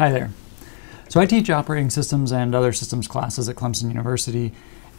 Hi there. So I teach operating systems and other systems classes at Clemson University,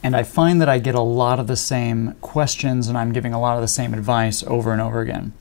and I find that I get a lot of the same questions and I'm giving a lot of the same advice over and over again.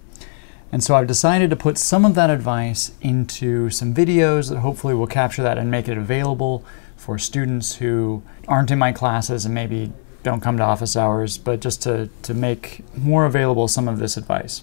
And so I've decided to put some of that advice into some videos that hopefully will capture that and make it available for students who aren't in my classes and maybe don't come to office hours, but just to, to make more available some of this advice.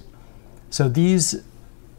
So these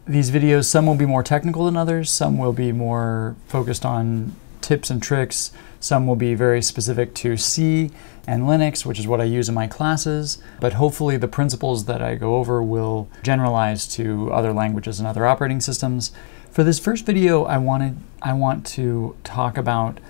these videos, some will be more technical than others, some will be more focused on tips and tricks, some will be very specific to C and Linux, which is what I use in my classes, but hopefully the principles that I go over will generalize to other languages and other operating systems. For this first video, I wanted I want to talk about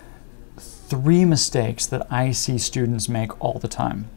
three mistakes that I see students make all the time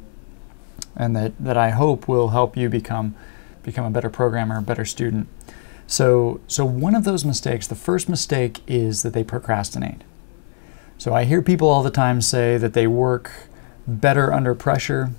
and that, that I hope will help you become become a better programmer, better student. So, so one of those mistakes, the first mistake is that they procrastinate. So I hear people all the time say that they work better under pressure.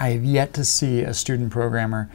I have yet to see a student programmer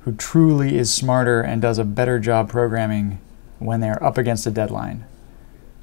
who truly is smarter and does a better job programming when they're up against a deadline.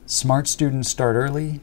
Smart students start early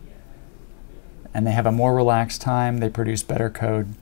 and they have a more relaxed time, they produce better code.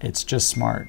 It's just smart.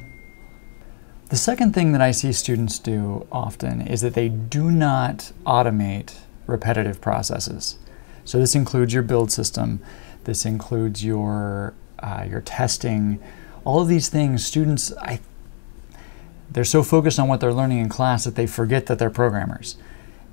The second thing that I see students do often is that they do not automate repetitive processes. So this includes your build system, this includes your, uh, your testing, all of these things, students, I, they're so focused on what they're learning in class that they forget that they're programmers.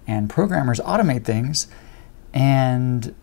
And programmers automate things and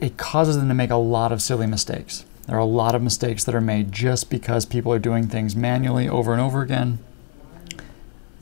it causes them to make a lot of silly mistakes. There are a lot of mistakes that are made just because people are doing things manually over and over again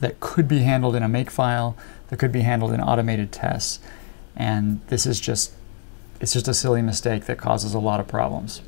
that could be handled in a makefile, that could be handled in automated tests. And this is just, it's just a silly mistake that causes a lot of problems.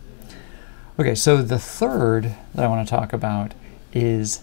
Okay, so the third that I want to talk about is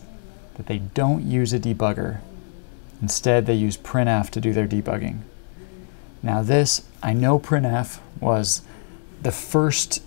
that they don't use a debugger. Instead, they use printf to do their debugging. Now this, I know printf was the first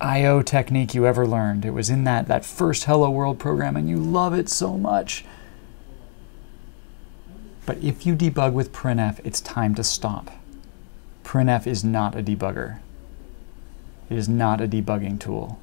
I.O. technique you ever learned. It was in that, that first Hello World program and you love it so much. But if you debug with printf, it's time to stop. printf is not a debugger. It is not a debugging tool.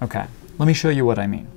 Okay, let me show you what I mean.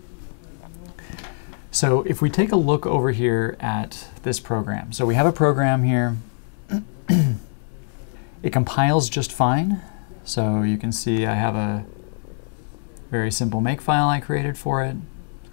So if we take a look over here at this program. So we have a program here. it compiles just fine. So you can see I have a very simple makefile I created for it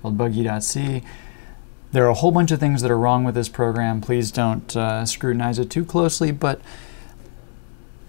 called buggy.c. There are a whole bunch of things that are wrong with this program. Please don't uh, scrutinize it too closely, but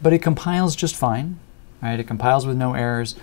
but it compiles just fine. Right? It compiles with no errors.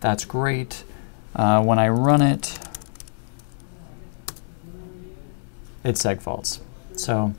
That's great. Uh, when I run it, it segfaults. So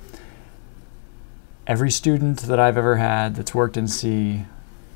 every student that I've ever had that's worked in C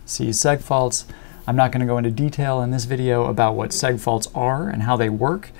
sees segfaults. I'm not going to go into detail in this video about what segfaults are and how they work,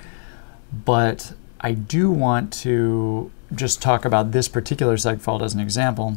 but I do want to just talk about this particular segfault as an example.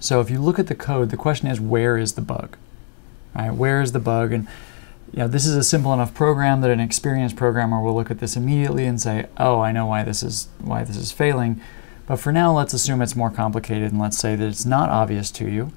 So if you look at the code, the question is where is the bug? Right? Where is the bug? And you know, this is a simple enough program that an experienced programmer will look at this immediately and say, "Oh, I know why this is why this is failing." But for now, let's assume it's more complicated and let's say that it's not obvious to you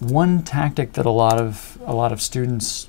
one tactic that a lot of a lot of students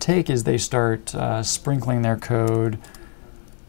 take is they start uh, sprinkling their code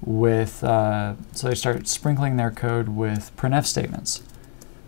with uh, so they start sprinkling their code with printf statements.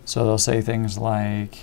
So they'll say things like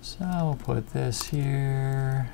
so we'll put this here.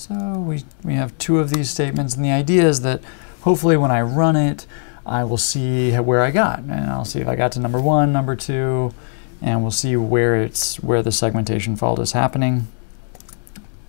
So we, we have two of these statements, and the idea is that hopefully when I run it, I will see where I got, and I'll see if I got to number one, number two, and we'll see where it's where the segmentation fault is happening.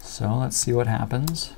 So let's see what happens.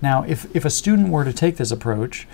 Now, if, if a student were to take this approach,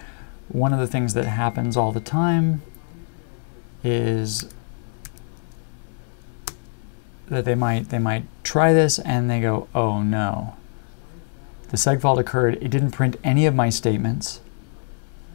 one of the things that happens all the time is that they might they might try this and they go, oh no, the segfault occurred, it didn't print any of my statements.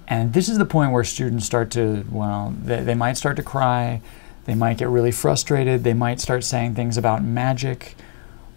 And this is the point where students start to, well, they, they might start to cry, They might get really frustrated. They might start saying things about magic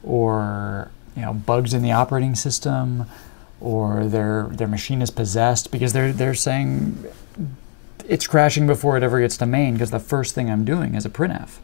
or you know bugs in the operating system or their their machine is possessed because they're they're saying it's crashing before it ever gets to main because the first thing I'm doing is a printf.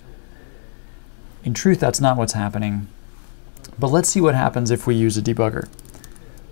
In truth, that's not what's happening. But let's see what happens if we use a debugger.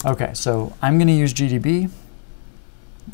Okay, so I'm going to use GDB.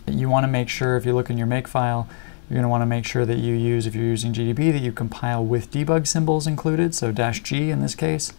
You want to make sure if you look in your makefile, you're going to want to make sure that you use, if you're using GDB, that you compile with debug symbols included, so dash G in this case.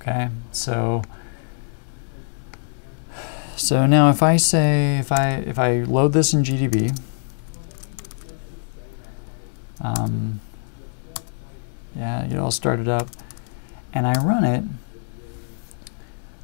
Okay, so so now if I say, if I, if I load this in GDB, um, yeah, get all started up, and I run it,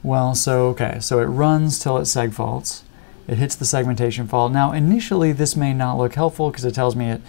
well, so, okay, so it runs till it seg faults. It hits the segmentation fault. Now, initially, this may not look helpful because it tells me it,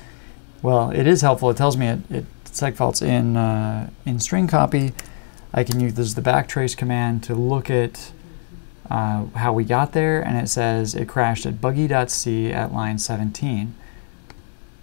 well, it is helpful. It tells me it, it seg faults in, uh, in string copy. I can use this, the backtrace command to look at uh, how we got there, and it says it crashed at buggy.c at line 17.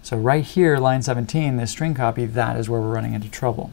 So right here, line 17, this string copy, that is where we're running into trouble.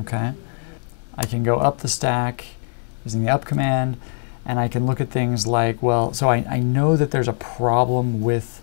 Okay? I can go up the stack using the up command, and I can look at things like, well, so I, I know that there's a problem with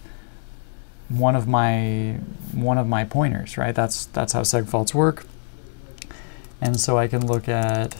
one of my one of my pointers, right? That's that's how seg faults work. And so I can look at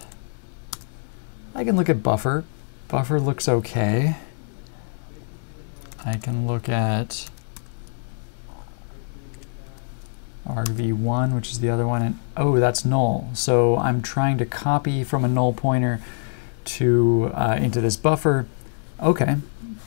I can look at buffer Buffer looks okay. I can look at argv1, which is the other one, and oh, that's null. So I'm trying to copy from a null pointer to uh, into this buffer. Okay,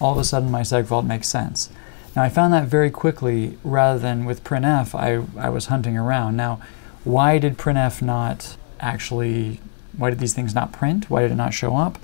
all of a sudden my segfault makes sense. Now I found that very quickly rather than with printf, I, I was hunting around. Now, why did printf not actually, why did these things not print? Why did it not show up?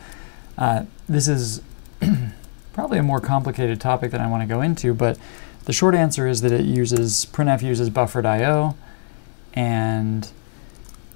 Uh, this is probably a more complicated topic than I want to go into, but the short answer is that it uses printf uses buffered IO, and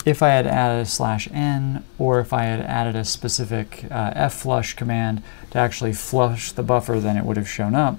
if I had added a slash n, or if I had added a specific uh, fflush command to actually flush the buffer, then it would have shown up.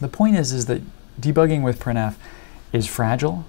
The point is, is that debugging with printf is fragile,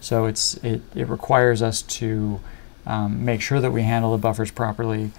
so it's it, it requires us to um, make sure that we handle the buffers properly,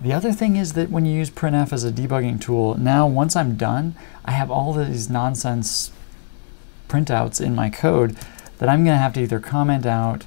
the other thing is that when you use printf as a debugging tool, now once I'm done, I have all these nonsense printouts in my code that I'm going to have to either comment out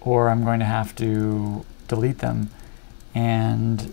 or I'm going to have to delete them. And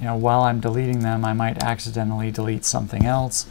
you know, while I'm deleting them, I might accidentally delete something else.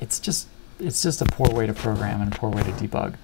It's just it's just a poor way to program and a poor way to debug.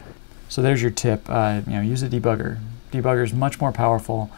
So there's your tip. Uh, you know, use a debugger. Debugger is much more powerful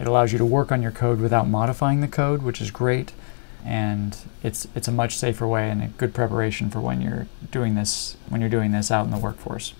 it allows you to work on your code without modifying the code, which is great. And it's, it's a much safer way and a good preparation for when you're doing this, when you're doing this out in the workforce.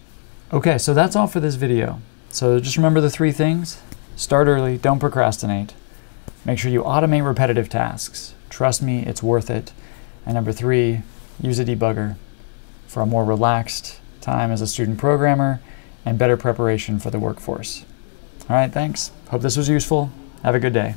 Okay, so that's all for this video. So just remember the three things. Start early, don't procrastinate. Make sure you automate repetitive tasks. Trust me, it's worth it. And number three, use a debugger for a more relaxed time as a student programmer and better preparation for the workforce. All right, thanks. Hope this was useful. Have a good day.